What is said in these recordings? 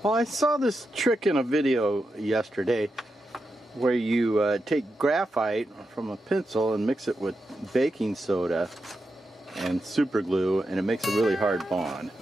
Well, I saw this trick in a video yesterday where you uh, take graphite from a pencil and mix it with baking soda and super glue and it makes a really hard bond.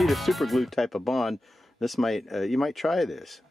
Need a super glue type of bond, this might uh, you might try this.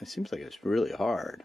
It seems like it's really hard.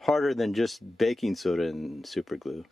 Harder than just baking soda and super glue.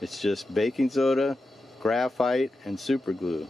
It's just baking soda, graphite, and super glue.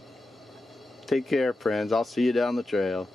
Take care, friends. I'll see you down the trail.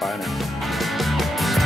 Bye now.